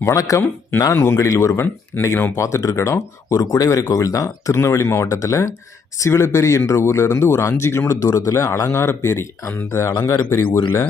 வணக்கம். நான் உங்களில் ஒருவன். இன்றைக்கி நம்ம பார்த்துட்டு இருக்க இடம் ஒரு குடைவரை கோவில் தான். திருநெல்வேலி மாவட்டத்தில் சிவலப்பேரி என்ற ஊரில் இருந்து ஒரு அஞ்சு கிலோமீட்டர் தூரத்தில் அலங்காரப்பேரி அந்த அலங்காரப்பேரி ஊரில்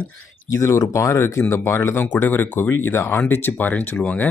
இதில் ஒரு பாறை இருக்குது இந்த பாறையில் தான் குடைவரை கோவில். இதை ஆண்டிச்சி பாறைன்னு சொல்லுவாங்க.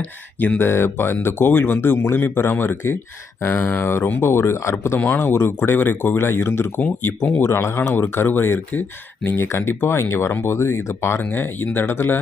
இந்த ப இந்த கோவில் வந்து முழுமை பெறாமல் இருக்குது ரொம்ப ஒரு அற்புதமான ஒரு குடைவரை கோவிலாக இருந்திருக்கும். இப்போவும் ஒரு அழகான ஒரு கருவறை இருக்குது நீங்கள் கண்டிப்பாக இங்கே வரும்போது இதை பாருங்கள் இந்த இடத்துல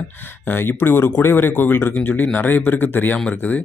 இப்படி ஒரு குடைவரை கோவில் இருக்குதுன்னு சொல்லி நிறைய பேருக்கு தெரியாமல் இருக்குது.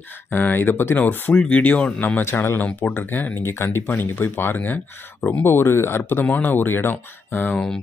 இதை பற்றி நான் ஒரு ஃபுல் வீடியோ நம்ம சேனலில் நான் போட்டிருக்கேன். நீங்கள் கண்டிப்பாக நீங்கள் போய் பாருங்கள் ரொம்ப ஒரு அற்புதமான ஒரு இடம்.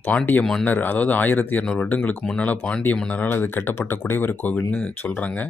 பாண்டிய மன்னர் அதாவது ஆயிரத்தி இரநூறு வருடங்களுக்கு முன்னால் பாண்டிய மன்னரால் அது கட்டப்பட்ட குடைவரை கோவில்னு சொல்கிறாங்க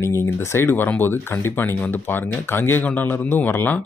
நீங்கள் இந்த சைடு வரும்போது கண்டிப்பாக நீங்கள் வந்து பாருங்கள் கங்கை கொண்டான்லேருந்தும் வரலாம்.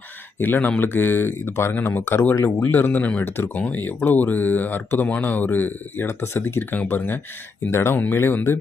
இல்லை நம்மளுக்கு இது பாருங்கள் நம்ம கருவறையில் உள்ளே இருந்து நம்ம எடுத்திருக்கோம். எவ்வளோ ஒரு அற்புதமான ஒரு இடத்த செதுக்கியிருக்காங்க பாருங்கள் இந்த இடம் உண்மையிலே வந்து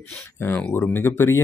ஒரு மிகப்பெரிய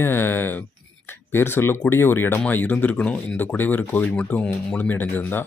பேர் சொல்லக்கூடிய ஒரு இடமா இருந்திருக்கணும். இந்த குடைவர் கோவில் மட்டும் முழுமையடைஞ்சிருந்தா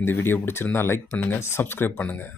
இந்த வீடியோ பிடிச்சிருந்தா லைக் பண்ணுங்கள் சப்ஸ்கிரைப் பண்ணுங்கள்